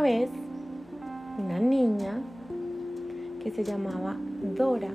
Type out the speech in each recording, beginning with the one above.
una vez una niña que se llamaba Dora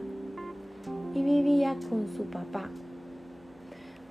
y vivía con su papá.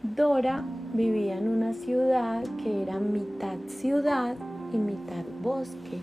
Dora vivía en una ciudad que era mitad ciudad y mitad bosque.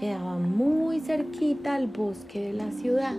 Quedaba muy cerquita al bosque de la ciudad.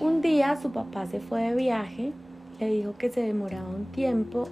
Un día su papá se fue de viaje, le dijo que se demoraba un tiempo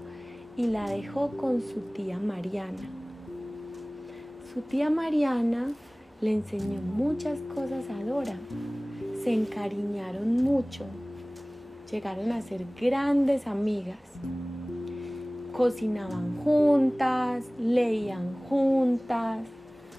y la dejó con su tía Mariana. Su tía Mariana le enseñó muchas cosas a Dora. Se encariñaron mucho. Llegaron a ser grandes amigas. Cocinaban juntas, leían juntas.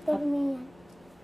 Dormían.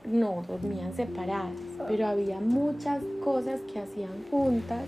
No, dormían separadas, pero había muchas cosas que hacían juntas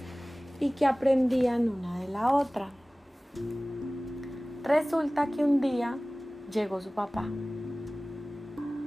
y que aprendían una de la otra. Resulta que un día llegó su papá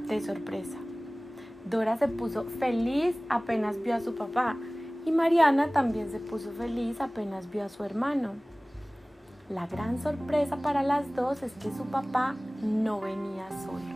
de sorpresa. Dora se puso feliz apenas vio a su papá y Mariana también se puso feliz apenas vio a su hermano. La gran sorpresa para las dos es que su papá no venía solo.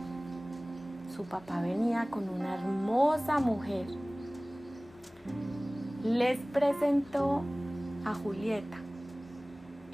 Su papá venía con una hermosa mujer. Les presentó a Julieta.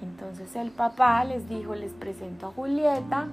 Entonces el papá les dijo, les presento a Julieta,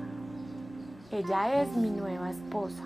ella es mi nueva esposa.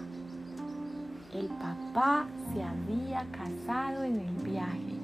El papá se había casado en el viaje.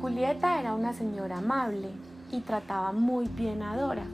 Julieta era una señora amable y trataba muy bien a Dora.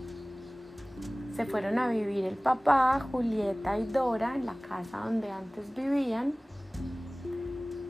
Se fueron a vivir el papá, Julieta y Dora en la casa donde antes vivían,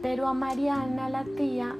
pero a Mariana, la tía,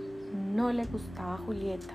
no le gustaba Julieta.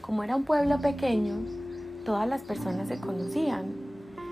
Como era un pueblo pequeño, todas las personas se conocían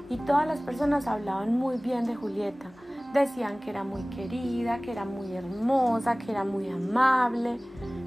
y todas las personas hablaban muy bien de Julieta. Decían que era muy querida, que era muy hermosa, que era muy amable,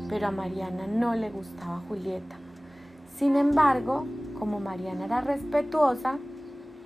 pero a Mariana no le gustaba Julieta. Sin embargo, como Mariana era respetuosa,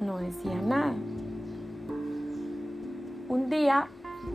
no decía nada. Un día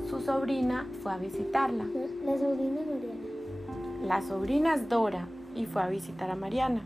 su sobrina fue a visitarla. La sobrina Mariana. La sobrina es Dora y fue a visitar a Mariana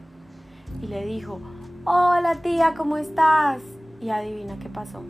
y le dijo, hola tía, ¿cómo estás? Y adivina qué pasó.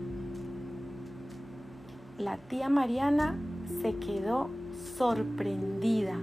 La tía Mariana se quedó sorprendida,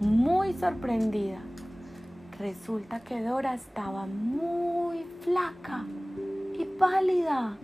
muy sorprendida. Resulta que Dora estaba muy flaca y pálida,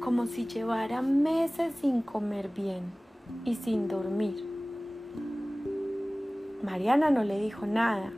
como si llevara meses sin comer bien y sin dormir. Mariana no le dijo nada,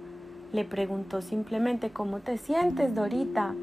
le preguntó simplemente cómo te sientes, Dorita.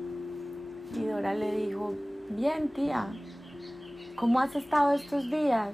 Y Dora le dijo, bien, tía, ¿cómo has estado estos días?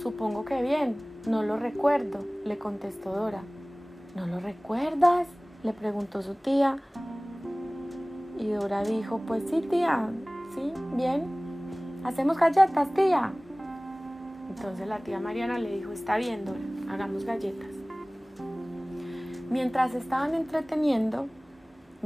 Supongo que bien, no lo recuerdo, le contestó Dora. ¿No lo recuerdas? le preguntó su tía. Y Dora dijo, pues sí, tía, sí, bien. Hacemos galletas, tía. Entonces la tía Mariana le dijo, está bien, Dora, hagamos galletas. Mientras estaban entreteniendo,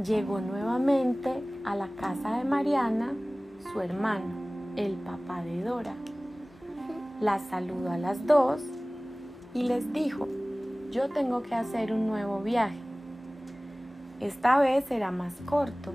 llegó nuevamente a la casa de Mariana su hermano, el papá de Dora. Las saludó a las dos y les dijo, yo tengo que hacer un nuevo viaje. Esta vez será más corto,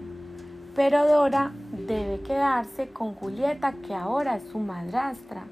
pero Dora debe quedarse con Julieta, que ahora es su madrastra,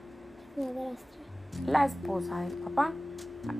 Madrastra. la esposa del papá.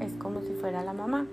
Es como si fuera la mamá.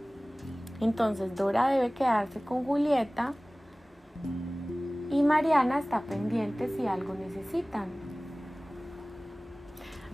Entonces Dora debe quedarse con Julieta y Mariana está pendiente si algo necesitan.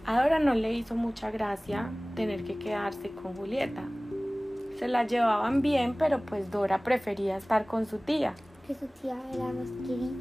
A Dora no le hizo mucha gracia tener que quedarse con Julieta. Se la llevaban bien, pero pues Dora prefería estar con su tía. Que su tía era más querida.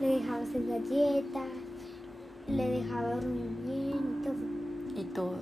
Le dejaba hacer galletas. Le dejaba dormir bien y todo. y todo.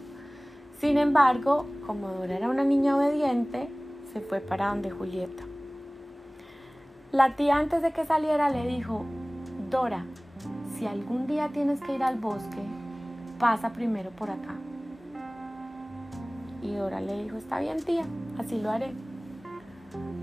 Sin embargo, como Dora era una niña obediente, se fue para donde Julieta. La tía antes de que saliera le dijo, Dora, si algún día tienes que ir al bosque, pasa primero por acá. Y Dora le dijo, está bien tía, así lo haré.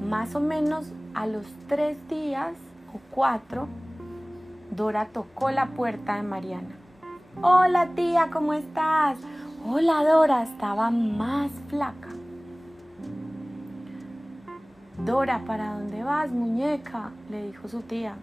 Más o menos a los tres días o cuatro, Dora tocó la puerta de Mariana. Hola tía, ¿cómo estás? Hola Dora, estaba más flaca. Dora, ¿para dónde vas, muñeca? le dijo su tía.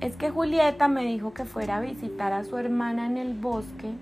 Es que Julieta me dijo que fuera a visitar a su hermana en el bosque,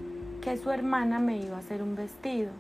que su hermana me iba a hacer un vestido.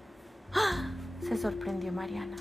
¡Ah! Se sorprendió Mariana.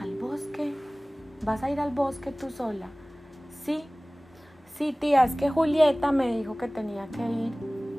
¿Al bosque? ¿Vas a ir al bosque tú sola? Sí. Sí, tía, es que Julieta me dijo que tenía que ir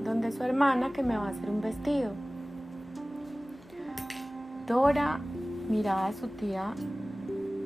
donde su hermana que me va a hacer un vestido. Dora miraba a su tía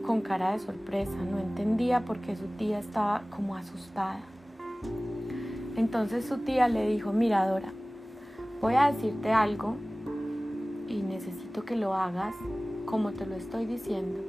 con cara de sorpresa, no entendía por qué su tía estaba como asustada. Entonces su tía le dijo, mira Dora, voy a decirte algo y necesito que lo hagas como te lo estoy diciendo.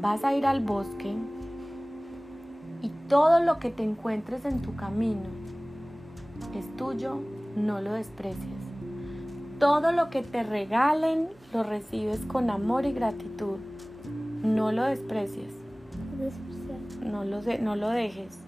Vas a ir al bosque y todo lo que te encuentres en tu camino es tuyo, no lo desprecies. Todo lo que te regalen lo recibes con amor y gratitud. No lo desprecies. No lo, no lo dejes.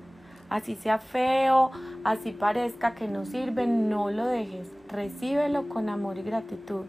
Así sea feo, así parezca que no sirve, no lo dejes. Recíbelo con amor y gratitud.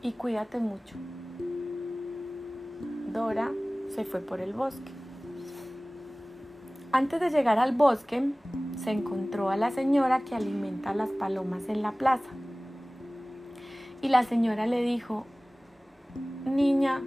Y cuídate mucho. Dora se fue por el bosque. Antes de llegar al bosque, se encontró a la señora que alimenta las palomas en la plaza. Y la señora le dijo, niña,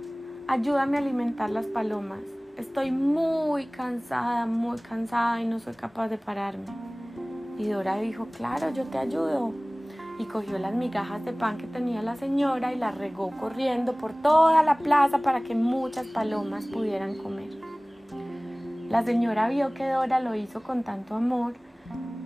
ayúdame a alimentar las palomas. Estoy muy cansada, muy cansada y no soy capaz de pararme. Y Dora dijo, claro, yo te ayudo. Y cogió las migajas de pan que tenía la señora y las regó corriendo por toda la plaza para que muchas palomas pudieran comer. La señora vio que Dora lo hizo con tanto amor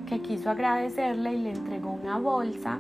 que quiso agradecerle y le entregó una bolsa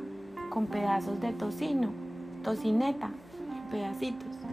con pedazos de tocino, tocineta, pedacitos,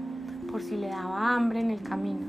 por si le daba hambre en el camino.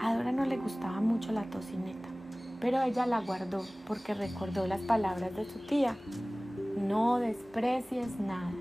A Dora no le gustaba mucho la tocineta, pero ella la guardó porque recordó las palabras de su tía. No desprecies nada.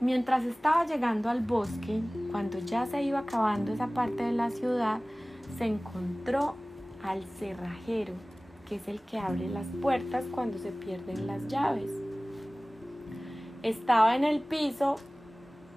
Mientras estaba llegando al bosque, cuando ya se iba acabando esa parte de la ciudad, se encontró al cerrajero, que es el que abre las puertas cuando se pierden las llaves estaba en el piso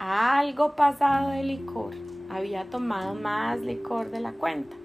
algo pasado de licor. Había tomado más licor de la cuenta.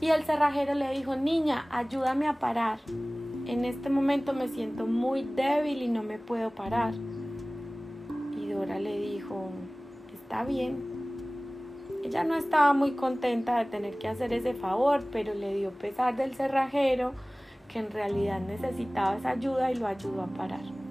Y el cerrajero le dijo, niña, ayúdame a parar. En este momento me siento muy débil y no me puedo parar. Y Dora le dijo, está bien. Ella no estaba muy contenta de tener que hacer ese favor, pero le dio pesar del cerrajero que en realidad necesitaba esa ayuda y lo ayudó a parar.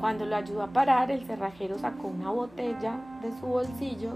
Cuando lo ayudó a parar, el cerrajero sacó una botella de su bolsillo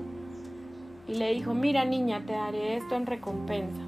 y le dijo, mira niña, te daré esto en recompensa.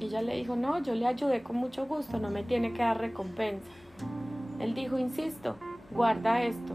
Y ella le dijo, no, yo le ayudé con mucho gusto, no me tiene que dar recompensa. Él dijo, insisto, guarda esto.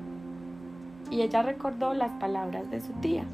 Y ella recordó las palabras de su tía,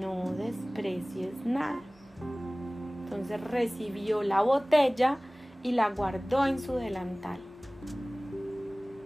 no desprecies nada. Entonces recibió la botella y la guardó en su delantal.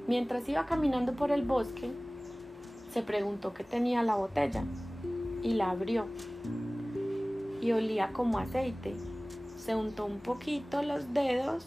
Mientras iba caminando por el bosque, se preguntó qué tenía la botella y la abrió. Y olía como aceite. Se untó un poquito los dedos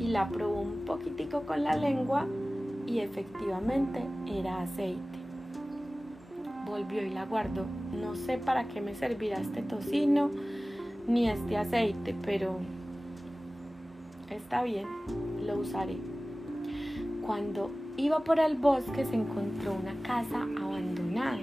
y la probó un poquitico con la lengua y efectivamente era aceite. Volvió y la guardó. No sé para qué me servirá este tocino ni este aceite, pero está bien, lo usaré. Cuando iba por el bosque se encontró una casa abandonada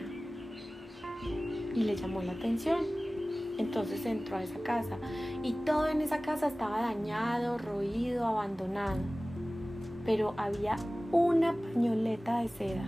y le llamó la atención. Entonces entró a esa casa y todo en esa casa estaba dañado, roído, abandonado. Pero había una pañoleta de seda.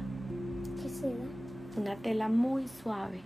¿Qué seda? Una tela muy suave.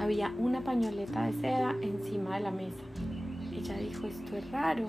Había una pañoleta de seda encima de la mesa. Ella dijo, esto es raro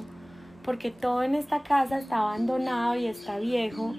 porque todo en esta casa está abandonado y está viejo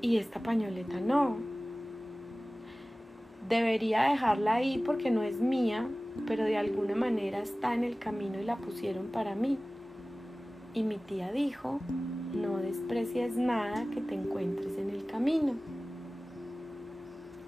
y esta pañoleta no. Debería dejarla ahí porque no es mía, pero de alguna manera está en el camino y la pusieron para mí. Y mi tía dijo, no desprecies nada que te encuentres en el camino.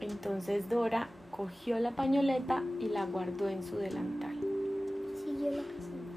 Entonces Dora cogió la pañoleta y la guardó en su delantal.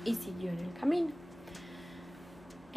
Y siguió en el camino.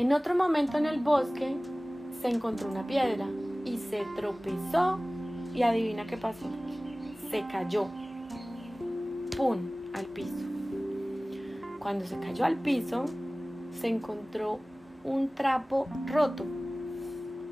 En otro momento en el bosque se encontró una piedra y se tropezó y adivina qué pasó. Se cayó. ¡Pum! al piso. Cuando se cayó al piso, se encontró un trapo roto.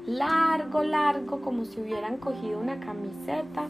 Largo, largo, como si hubieran cogido una camiseta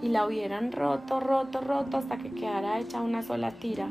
y la hubieran roto, roto, roto hasta que quedara hecha una sola tira.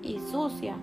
Y sucia.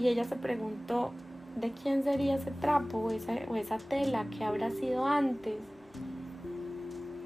Y ella se preguntó, ¿de quién sería ese trapo o esa, o esa tela que habrá sido antes?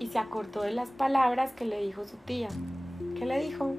Y se acordó de las palabras que le dijo su tía. ¿Qué le dijo?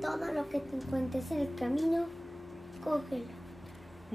Todo lo que te encuentres en el camino, cógelo.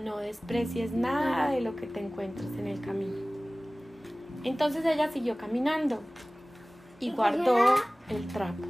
No desprecies nada de lo que te encuentres en el camino. Entonces ella siguió caminando y guardó el trapo.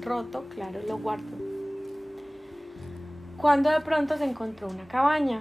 Roto, claro, lo guardó. Cuando de pronto se encontró una cabaña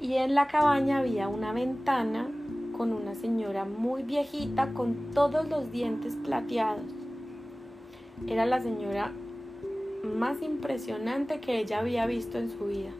y en la cabaña había una ventana con una señora muy viejita con todos los dientes plateados era la señora más impresionante que ella había visto en su vida.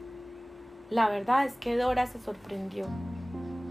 La verdad es que Dora se sorprendió.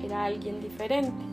Era alguien diferente.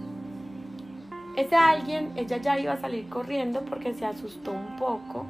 Ese alguien, ella ya iba a salir corriendo porque se asustó un poco,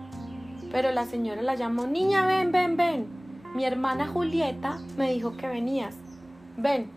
pero la señora la llamó, niña, ven, ven, ven. Mi hermana Julieta me dijo que venías. Ven,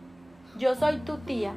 yo soy tu tía.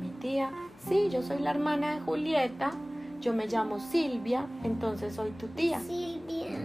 Mi tía, sí, yo soy la hermana de Julieta yo me llamo Silvia, entonces soy tu tía. Silvia.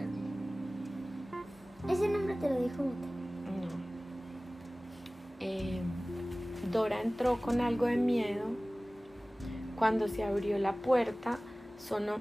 Ese nombre te lo dijo No. Eh, Dora entró con algo de miedo. Cuando se abrió la puerta, sonó.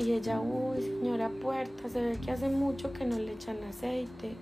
Y ella, uy, señora puerta, se ve que hace mucho que no le echan aceite.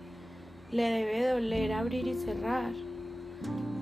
Le debe doler abrir y cerrar.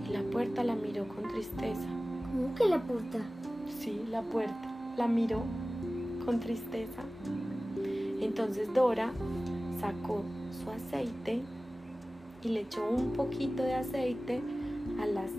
Y la puerta la miró con tristeza. ¿Cómo que la puerta? Sí, la puerta. La miró con tristeza. Entonces Dora sacó su aceite y le echó un poquito de aceite a las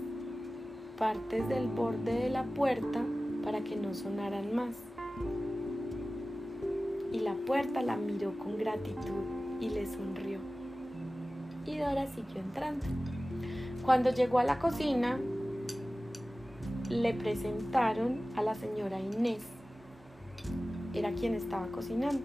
partes del borde de la puerta para que no sonaran más. Y la puerta la miró con gratitud y le sonrió. Y Dora siguió entrando. Cuando llegó a la cocina, le presentaron a la señora Inés. Era quien estaba cocinando.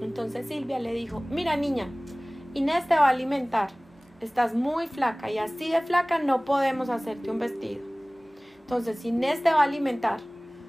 Entonces Silvia le dijo, mira niña, Inés te va a alimentar. Estás muy flaca y así de flaca no podemos hacerte un vestido. Entonces Inés te va a alimentar.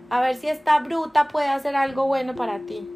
A ver si esta bruta puede hacer algo bueno para ti.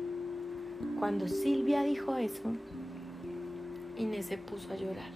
Cuando Silvia dijo eso, Inés se puso a llorar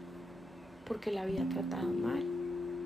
porque la había tratado mal.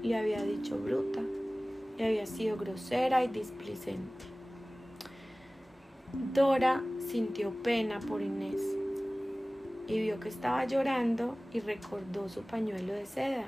Le había dicho bruta y había sido grosera y displicente. Dora sintió pena por Inés y vio que estaba llorando y recordó su pañuelo de seda,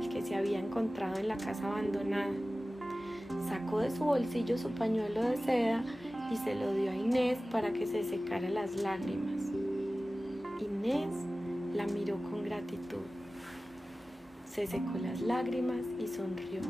el que se había encontrado en la casa abandonada. Sacó de su bolsillo su pañuelo de seda y se lo dio a Inés para que se secara las lágrimas. Inés la miró con gratitud. Se secó las lágrimas y sonrió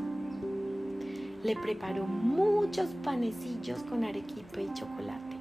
le preparó muchos panecillos con arequipe y chocolate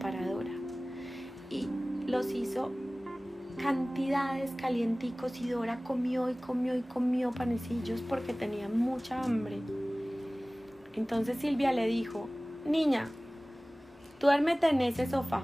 para Dora. Y los hizo cantidades calienticos y Dora comió y comió y comió panecillos porque tenía mucha hambre. Entonces Silvia le dijo, niña, duérmete en ese sofá,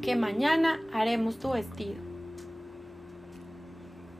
que mañana haremos tu vestido.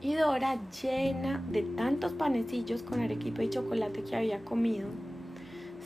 Y Dora, llena de tantos panecillos con arequipa y chocolate que había comido,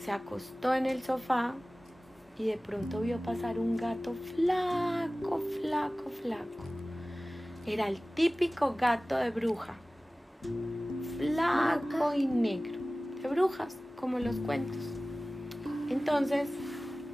se acostó en el sofá y de pronto vio pasar un gato flaco, flaco, flaco. Era el típico gato de bruja, flaco y negro, de brujas, como los cuentos. Entonces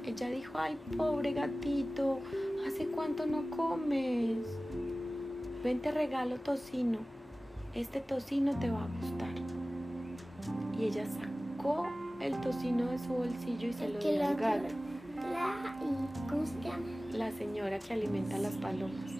ella dijo, ay, pobre gatito, ¿hace cuánto no comes? ven te regalo tocino, este tocino te va a gustar. Y ella sacó el tocino de su bolsillo y se El lo dio al gato. La, ¿Cómo se llama? La señora que alimenta las palomas.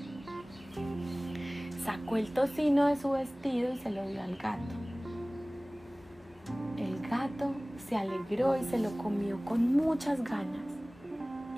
Sacó el tocino de su vestido y se lo dio al gato. El gato se alegró y se lo comió con muchas ganas.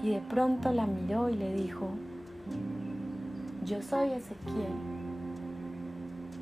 Y de pronto la miró y le dijo, yo soy Ezequiel,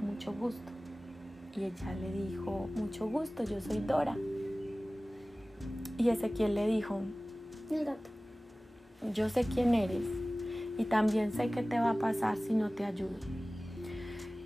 mucho gusto. Y ella le dijo, mucho gusto, yo soy Dora. Y Ezequiel le dijo, yo sé quién eres y también sé qué te va a pasar si no te ayudo.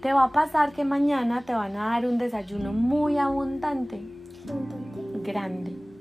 Te va a pasar que mañana te van a dar un desayuno muy abundante, Abundante. grande.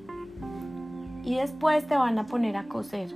Y después te van a poner a coser.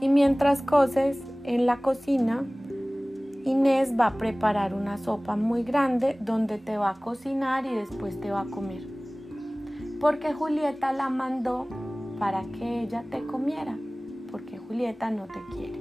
Y mientras coses en la cocina, Inés va a preparar una sopa muy grande donde te va a cocinar y después te va a comer. Porque Julieta la mandó para que ella te comiera, porque Julieta no te quiere.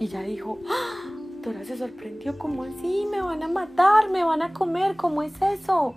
Y ella dijo, ¡Ah! Dora se sorprendió, ¿cómo así? Me van a matar, me van a comer, ¿cómo es eso?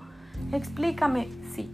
Explícame. Sí,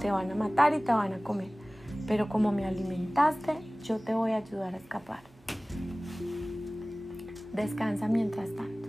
te van a matar y te van a comer, pero como me alimentaste, yo te voy a ayudar a escapar. Descansa mientras tanto.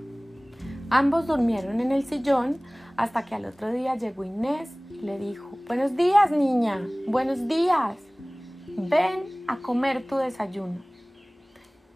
Ambos durmieron en el sillón hasta que al otro día llegó Inés y le dijo, buenos días niña, buenos días, ven a comer tu desayuno.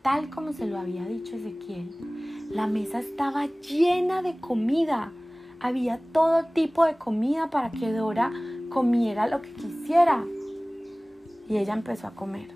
Tal como se lo había dicho Ezequiel, la mesa estaba llena de comida. Había todo tipo de comida para que Dora comiera lo que quisiera. Y ella empezó a comer.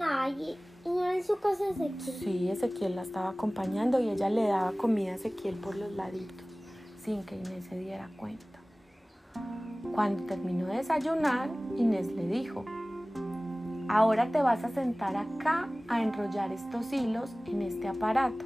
Ay, y no en su casa aquí. Sí, Ezequiel la estaba acompañando y ella le daba comida a Ezequiel por los laditos, sin que Inés se diera cuenta. Cuando terminó de desayunar, Inés le dijo, ahora te vas a sentar acá a enrollar estos hilos en este aparato.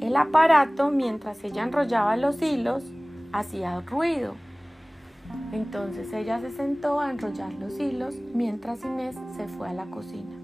El aparato, mientras ella enrollaba los hilos, hacía ruido. Entonces ella se sentó a enrollar los hilos mientras Inés se fue a la cocina.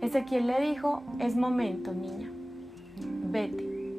Ezequiel le dijo, es momento, niña, vete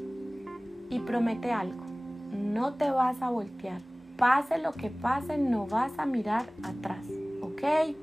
y promete algo, no te vas a voltear, pase lo que pase, no vas a mirar atrás, ¿ok?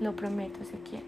Lo prometo, Ezequiel.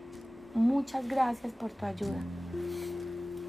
Muchas gracias por tu ayuda.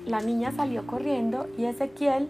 La niña salió corriendo y Ezequiel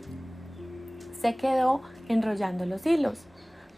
se quedó enrollando los hilos,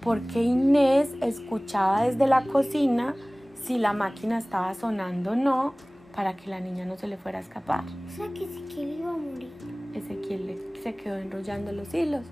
porque Inés escuchaba desde la cocina si la máquina estaba sonando o no, para que la niña no se le fuera a escapar. O sea que él iba a morir. Ezequiel se quedó enrollando los hilos.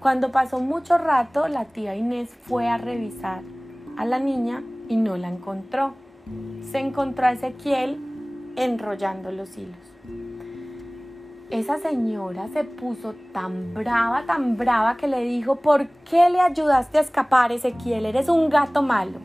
Cuando pasó mucho rato, la tía Inés fue a revisar a la niña y no la encontró. Se encontró a Ezequiel enrollando los hilos. Esa señora se puso tan brava, tan brava que le dijo, ¿por qué le ayudaste a escapar, Ezequiel? Eres un gato malo.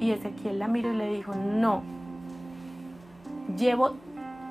Y Ezequiel la miró y le dijo, no, llevo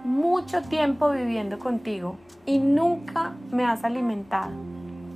mucho tiempo viviendo contigo y nunca me has alimentado.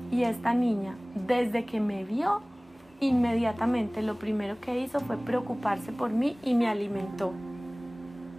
Y esta niña, desde que me vio, inmediatamente lo primero que hizo fue preocuparse por mí y me alimentó.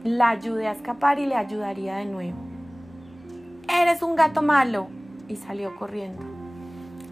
La ayudé a escapar y le ayudaría de nuevo. Eres un gato malo. Y salió corriendo.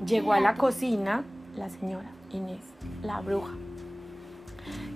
Llegó a la cocina la señora Inés, la bruja.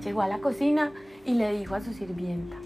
Llegó a la cocina y le dijo a su sirvienta,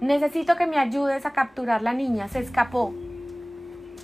necesito que me ayudes a capturar la niña, se escapó.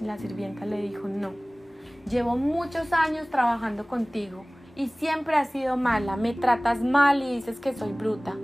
La sirvienta le dijo, no, llevo muchos años trabajando contigo y siempre has sido mala, me tratas mal y dices que soy bruta.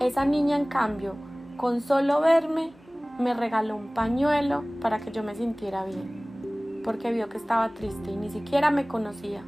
Esa niña, en cambio, con solo verme, me regaló un pañuelo para que yo me sintiera bien, porque vio que estaba triste y ni siquiera me conocía.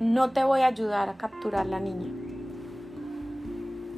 No te voy a ayudar a capturar la niña.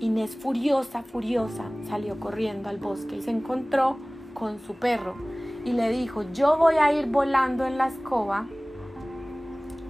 Inés, furiosa, furiosa, salió corriendo al bosque y se encontró con su perro y le dijo, yo voy a ir volando en la escoba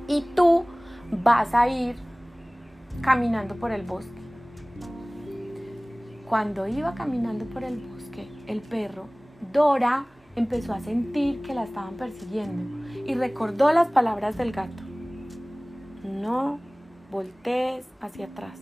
y tú vas a ir caminando por el bosque. Cuando iba caminando por el bosque, el perro, Dora, empezó a sentir que la estaban persiguiendo y recordó las palabras del gato. No voltees hacia atrás.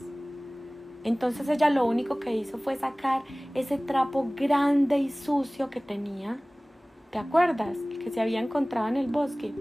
Entonces ella lo único que hizo fue sacar ese trapo grande y sucio que tenía. ¿Te acuerdas? Que se había encontrado en el bosque.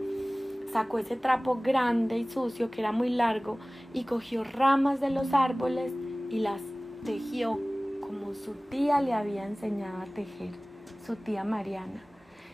sacó ese trapo grande y sucio que era muy largo y cogió ramas de los árboles y las tejió como su tía le había enseñado a tejer, su tía Mariana.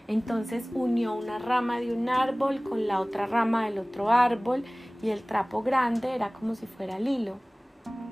Entonces unió una rama de un árbol con la otra rama del otro árbol y el trapo grande era como si fuera el hilo.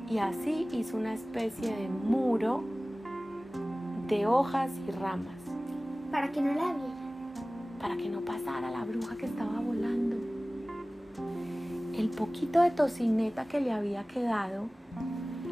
Y así hizo una especie de muro de hojas y ramas. Para que no la viera. Para que no pasara la bruja que estaba volando. El poquito de tocineta que le había quedado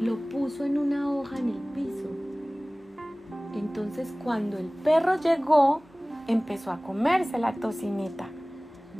lo puso en una hoja en el piso. Entonces cuando el perro llegó, empezó a comerse la tocineta.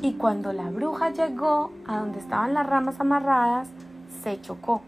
Y cuando la bruja llegó a donde estaban las ramas amarradas, se chocó.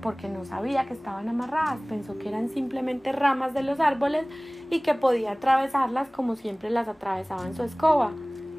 Porque no sabía que estaban amarradas, pensó que eran simplemente ramas de los árboles y que podía atravesarlas como siempre las atravesaba en su escoba.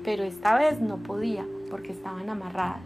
Pero esta vez no podía porque estaban amarradas.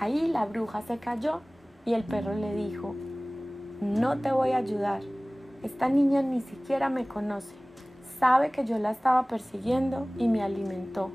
Ahí la bruja se cayó y el perro le dijo, no te voy a ayudar, esta niña ni siquiera me conoce, sabe que yo la estaba persiguiendo y me alimentó.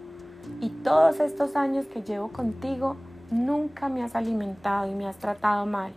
Y todos estos años que llevo contigo, nunca me has alimentado y me has tratado mal.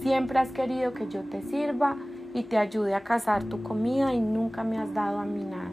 Siempre has querido que yo te sirva y te ayude a cazar tu comida y nunca me has dado a mí nada.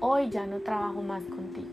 Hoy ya no trabajo más contigo.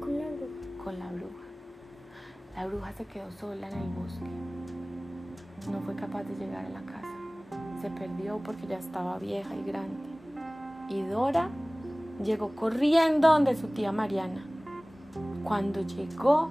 Con la bruja. Con la bruja. La bruja se quedó sola en el bosque. No fue capaz de llegar a la casa. Se perdió porque ya estaba vieja y grande. Y Dora llegó corriendo donde su tía Mariana. Cuando llegó,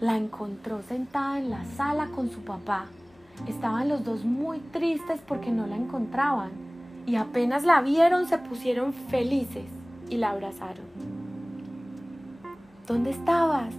la encontró sentada en la sala con su papá. Estaban los dos muy tristes porque no la encontraban. Y apenas la vieron se pusieron felices y la abrazaron. ¿Dónde estabas?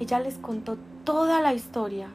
Ella les contó toda la historia.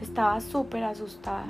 Estaba súper asustada.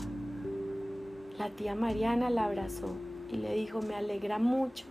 La tía Mariana la abrazó y le dijo, me alegra mucho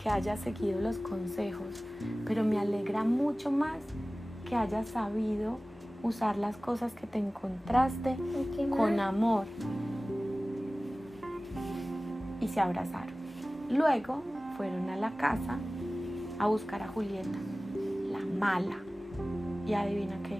que hayas seguido los consejos, pero me alegra mucho más que hayas sabido usar las cosas que te encontraste con amor. Y se abrazaron. Luego fueron a la casa a buscar a Julieta, la mala. Y adivina qué,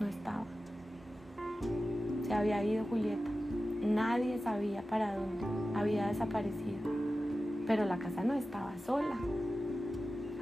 no estaba. Se había ido Julieta. Nadie sabía para dónde. Había desaparecido. Pero la casa no estaba sola.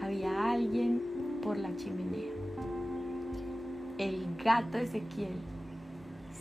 Había alguien por la chimenea. El gato Ezequiel.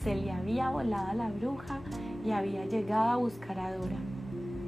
Se le había volado a la bruja y había llegado a buscar a Dora.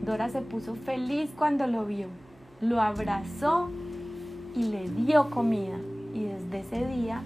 Dora se puso feliz cuando lo vio. Lo abrazó y le dio comida y desde ese día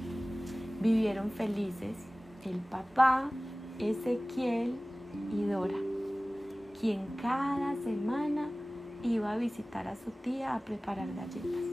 vivieron felices el papá, Ezequiel y Dora, quien cada semana iba a visitar a su tía a preparar galletas.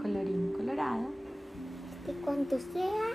Colorín colorado. Este cuento sea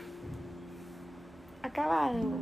Acabado.